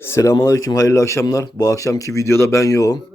Selamünaleyküm, hayırlı akşamlar. Bu akşamki videoda ben yoğum.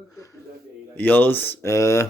Yağız eee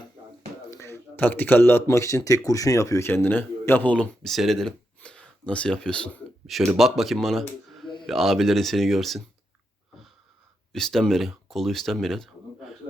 taktikalle atmak için tek kurşun yapıyor kendine. Yap oğlum, bir seyredelim. Nasıl yapıyorsun? Şöyle bak bakayım bana. Bir abilerin seni görsün. Üstten beri, kolu üstten beri.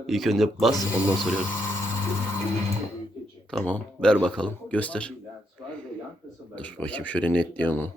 İlk önce bas, ondan sonra yap. Tamam, ver bakalım, göster. Dur bakayım şöyle netliyor mu?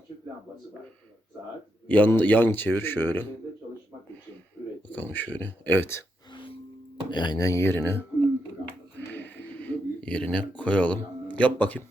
Yan, yan çevir şöyle. Bakalım şöyle. Evet. Aynen yerine. Yerine koyalım. Yap bakayım.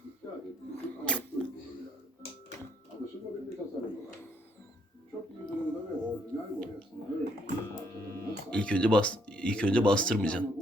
İlk önce bas ilk önce bastırmayacaksın.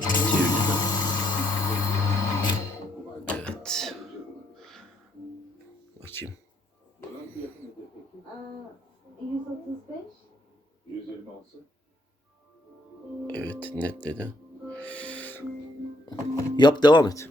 Çevireceksin. Evet. Bakayım. Aa, 135. Evet netledi. Yap devam et.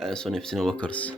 En son hepsine bakarız.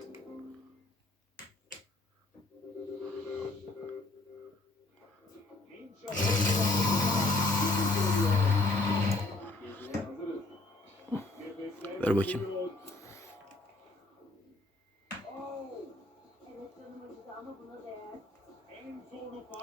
Ver bakayım.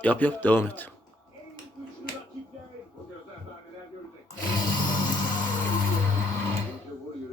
Yap yap devam et.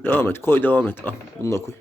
Devam et. Koy devam et. Al bunu da koy.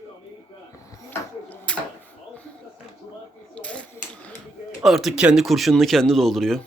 Artık kendi kurşununu kendi dolduruyor.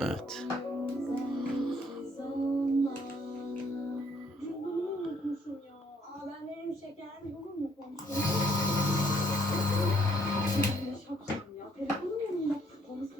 Evet.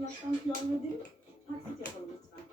Siyahtan kıyar ederim. Taksit yapalım lütfen.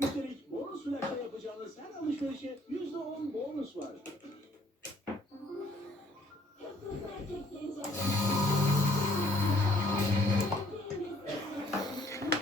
Üstelik bonus flash'ta yapacağınız her alışverişe %10 bonus var.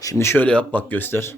Şimdi şöyle yap bak göster.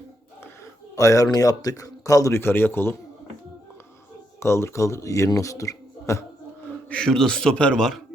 Ayarını yaptık. Kaldır yukarıya kolu. Kaldır kaldır. Yerini oturtur. Heh. Şurada stoper var.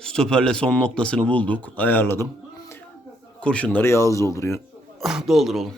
Stoperle son noktasını bulduk. Ayarladım. Kurşunları yağız dolduruyor. Doldur oğlum.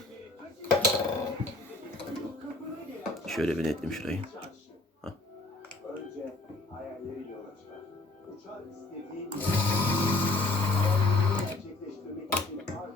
Şöyle bir nettim şurayı. Hah.